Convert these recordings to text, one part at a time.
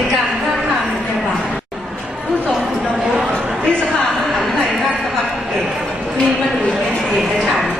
ในการพระราชทานปฏิบัติผู้ทรงคุณวุฒิที่สภามหาวิทยาลัยราชภัฏภูเก็ตมีประดุเป็นเอกฉันท์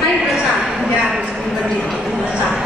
ให้ประสานปัญญาดุษฎีบัณฑิตอุตสาห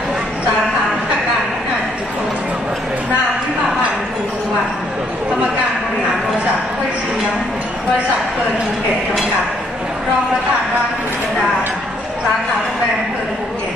สาขาการพัฒนาชุมชนนามพิพาพันธ์ภูสุวรรณกรรมการบริหารบริษัทห้วยเสียงบริษัทเฟิร์นภูเก็ตจำกัดรองประธานร้านกิจดาสาขาโรงแรมเฟิร์นภูเก็ต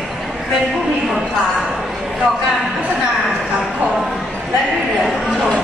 เป็นผู้มีบทบาทต่อการพัฒนาสังคมและช่วยเหลือชุมชน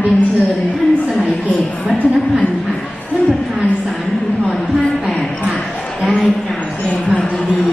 เรียนเชิญท่านสมัยเกตวัฒนพันธ์ค่ะ ท่านประธานศาลอุทธรภาค 8 ค่ะ ได้กล่าวแสดงความยินดี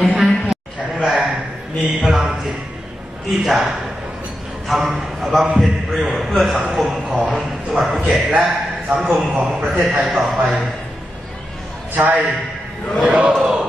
นะคะ แข็งแรงมีพลังจิต ที่จะทำบำเพ็ญประโยชน์เพื่อสังคมของจังหวัดภูเก็ตและสังคมของประเทศไทยต่อไป ใช่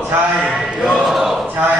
ใช่ ใช่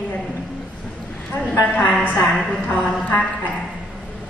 เรียน ท่านประธานศาลอุทธรภาคแปด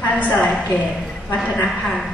ท่านสลายเกตวัฒนพันธ์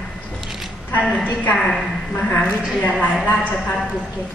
ท่านอธิการมหาวิทยาลัยราชภัฏภูเก็ต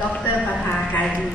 ดรประภากายดี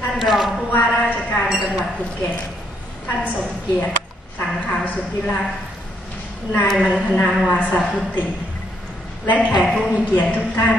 ท่านรองผู้ว่าราชการจังหวัดภูเก็ต ท่านสมเกียรติ สังขาวสุทธิรักษ์นายมันธนาวาสพุติ และแขกผู้มีเกียรติทุกท่าน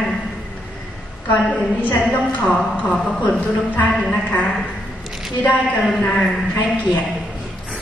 ก่อนอื่นที่ฉันต้องขอขอบพระคุณทุกท่านนะคะ ที่ได้กรุณาให้เกียรติ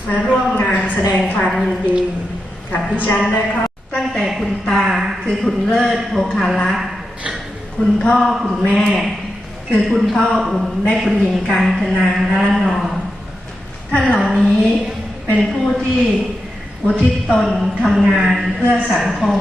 มาร่วมงานแสดงความยินดีกับดิฉันและครอบตั้งแต่คุณตาคือคุณเลิศโภคาลักษ์คุณพ่อคุณแม่ คือคุณพ่ออุ่นและคุณหญิงการธนาดารนองท่านเหล่านี้เป็นผู้ที่อุทิศตนทำงานเพื่อสังคม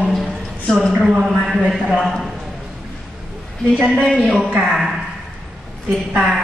ส่วนรวมมาโดยตลอดดิฉันได้มีโอกาส ติดตาม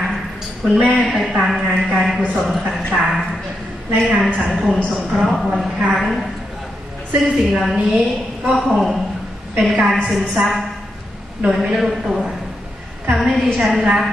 คุณแม่ไปตามงานการกุศลต่างๆ และงานสังคมสงเคราะห์บ่อยครั้ง ซึ่งสิ่งเหล่านี้ก็คงเป็นการซึมซับโดยไม่รู้ตัวทำให้ดิฉันรัก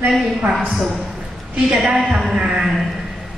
และมีความสุขที่จะได้ทำงาน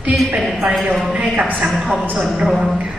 ที่เป็นประโยชน์ให้กับสังคมส่วนรวมค่ะ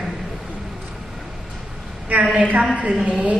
งานในค่ำคืนนี้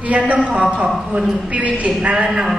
ดิฉันต้องขอขอบคุณพี่วิจิตรนารนอง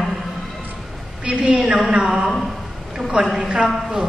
พี่ๆน้องๆ ทุกคนในครอบครัว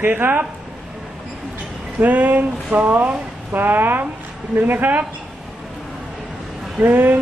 เคครับหนึ่งสองสามอีกหนึ่งนะครับหนึ่ง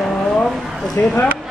สองโอเคครับ